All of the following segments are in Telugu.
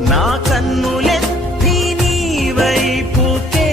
నా కన్నులెత్తి నీ వైపుకే.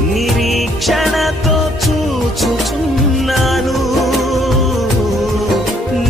నిరీక్షణతో చూచుచున్నాను.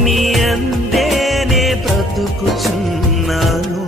నీ అందేనే బ్రతుకుచున్నాను.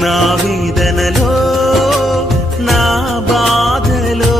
నా వేదనలో నా బాధలో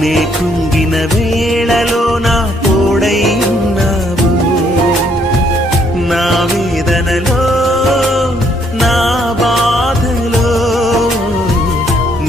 నే కృంగిన వేళలో వేదనలో నా బాధలో.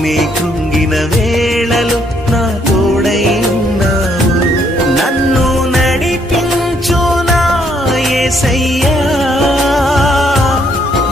నీ కృంగిన వేళలో నా తోడై ఉన్నావు. నన్ను నడిపించు నా యేసయ్యా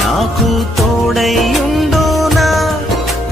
నాకు తోడైయుండు నా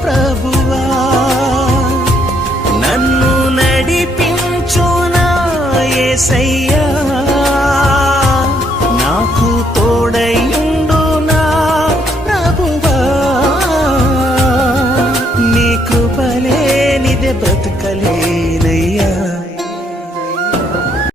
ప్రభువా. నన్ను నడిపించు నా ಬದುಕಲೇ